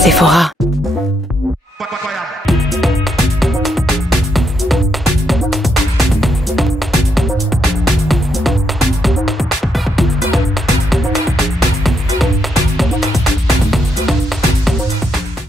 Sephora.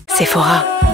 Sephora.